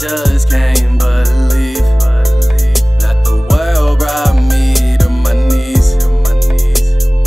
just can't believe that the world brought me to my knees.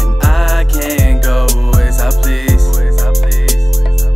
And I can't go as I please.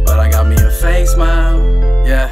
But I got me a fake smile, yeah.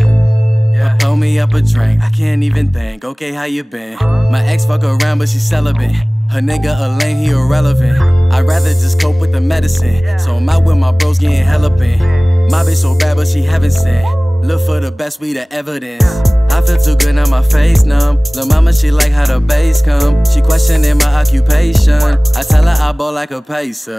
Yeah. Throw me up a drink, I can't even think. Okay, how you been? My ex fuck around, but she celibate. Her nigga Elaine, he irrelevant. I'd rather just cope with the medicine. So I'm out with my bros getting hella bent. My bitch so bad, but she haven't sent. Look for the best, we the evidence. I feel too good, now my face numb. Lil' mama, she like how the bass come. She questioning my occupation. I tell her I ball like a pacer.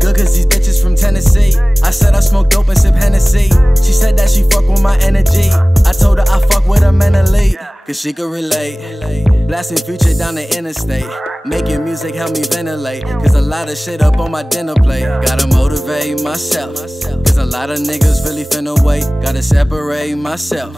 Good cause these bitches from Tennessee. I said I smoke dope and sip Hennessy. She said that she fuck with my energy. I told her I fuck with her mentally. Cause she could relate. Blasting future down the interstate. Making music help me ventilate. Cause a lot of shit up on my dinner plate. Gotta motivate myself. Cause a lot of niggas really finna wait. Gotta separate myself.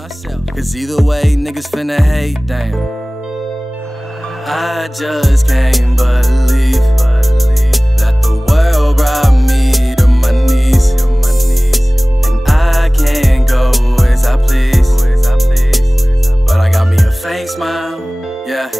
Cause either way, niggas finna hate. Damn. I just can't believe that the world brought me to my knees. And I can't go as I please. But I got me a fake smile, yeah.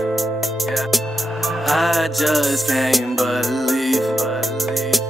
I just can't believe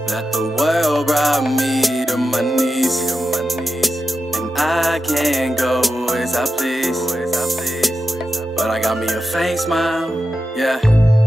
that the world brought me to my knees. And I can't go as I please. But I got me a fake smile, yeah.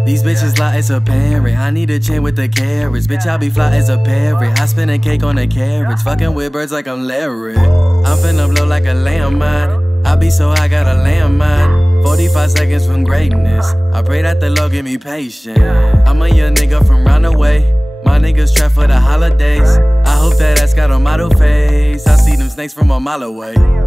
These bitches lie as a parent. I need a chin with the carrots. Bitch, I be fly as a parrot. I spin a cake on the carrots. Fucking with birds like I'm Larry. I'm finna blow like a landmine. I be so high, got a landmine. 45 seconds from greatness. I pray that the Lord give me patience. I'm a young nigga from round the way. My niggas trap for the holidays. I hope that ass got a model face. I see them snakes from a mile away.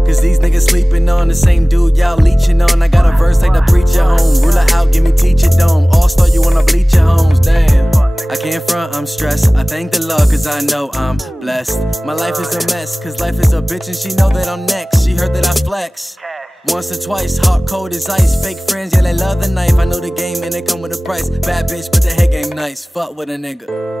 Cause these niggas sleeping on the same dude y'all leeching on. I got a verse like the preacher home. Ruler out, give me teacher dome. All star, you wanna bleach your homes, damn. I can't front, I'm stressed. I thank the Lord cause I know I'm blessed. My life is a mess, cause life is a bitch and she know that I'm next. She heard that I flex. Once or twice, hot cold as ice. Fake friends, yeah, they love the knife. I know the game and they come with a price. Bad bitch, but the head game nice. Fuck with a nigga.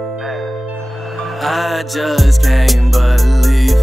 I just can't believe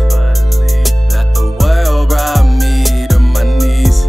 that the world brought me to my knees.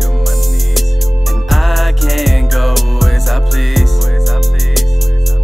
And I can't go as I please.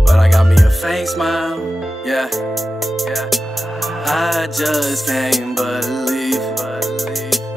But I got me a fake smile, yeah. I just can't believe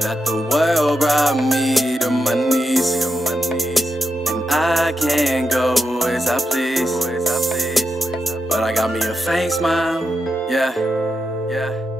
that the world brought me to my knees. And I can't go as I please. I got me a fake smile, yeah, yeah.